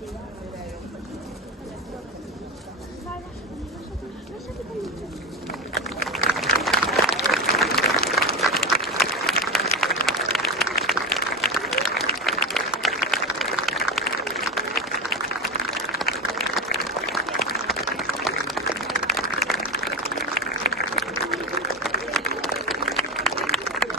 Gracias.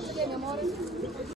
¿Qué tiene, amores?